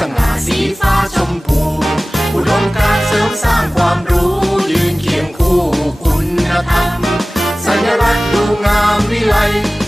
สง่าสีฟ้าชมพู อุดมการเสริมสร้างความรู้ ยืนเคียงคู่คุณธรรม สัญลักษณ์ดูงามวิไล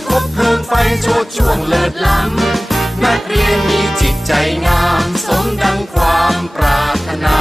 คบเพลิงไฟโชดช่วงเลิศล้ำ นักเรียนมีจิตใจงาม สมดังความปรารถนา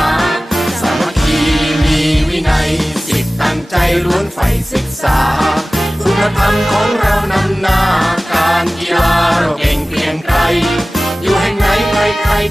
สามัคคีมีวินัยสิทธิ์ตั้งใจล้วนใฝ่ศึกษา คุณธรรมของเรานำหน้า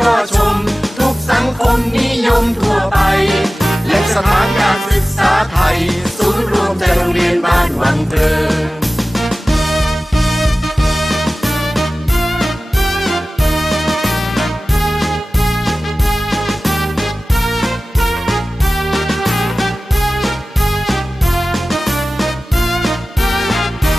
ก็ชม ทุกสังคมนิยมทั่วไป แล่งสถานการศึกษาไทย ศูนย์รวมใจโรงเรียนบ้านวังเพลิ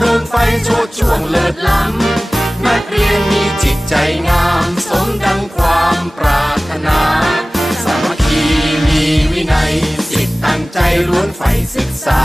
เพลิงไฟโชดช่วงเลิศล้ำนักเรียนมีจิตใจงาม สมดังความปรารถนา สามัคคีมีวินัยสิทธิ์ตั้งใจล้วนใฝ่ศึกษา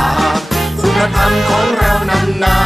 คุณธรรมของเรานำหน้า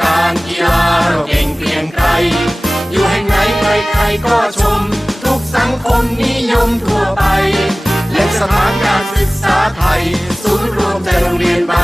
การกีฬาเราเก่งเกรียงไกรอยู่แห่งไหนใครๆก็ชม ทุกสังคมนิยมทั่วไป แล่งสถานการศึกษาไทย ศูนย์รวมใจโรงเรียนบ้าน